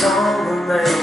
song remains.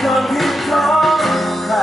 คนที่ของใคร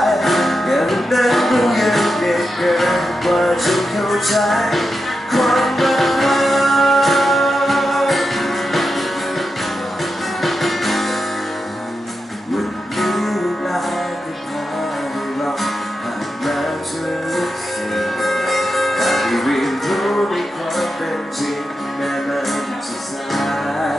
อย่างนั้นรู้ยังเด็เกินว่าจะเข้าใจ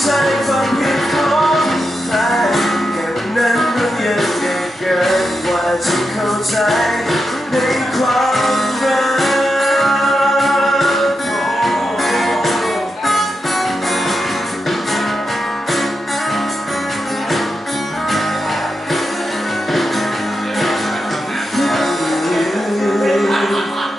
ใช่ความคิดของใครแค่นั้นมันยังไม่เกินว่าจะเข้าใจในความรัก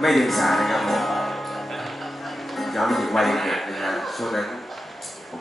ไม่เดียงสา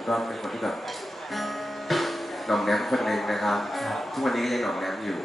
ก็เป็นคนที่แบบหน่อมแนมคนหนึ่งนะครับ ทุกวันนี้ก็ยังหน่อมแนมอยู่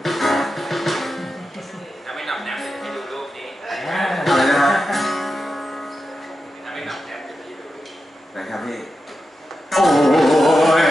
ถ้าไม่หนำแนมเดี๋ให้ดูรูปนี้อะไรนะฮะถ้าไม่หนำแนมเดี๋จะไห้ดูรูปนี้ครับพี่ โอ้ย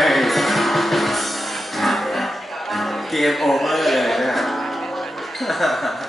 เกมโอเวอร์เลยเนะ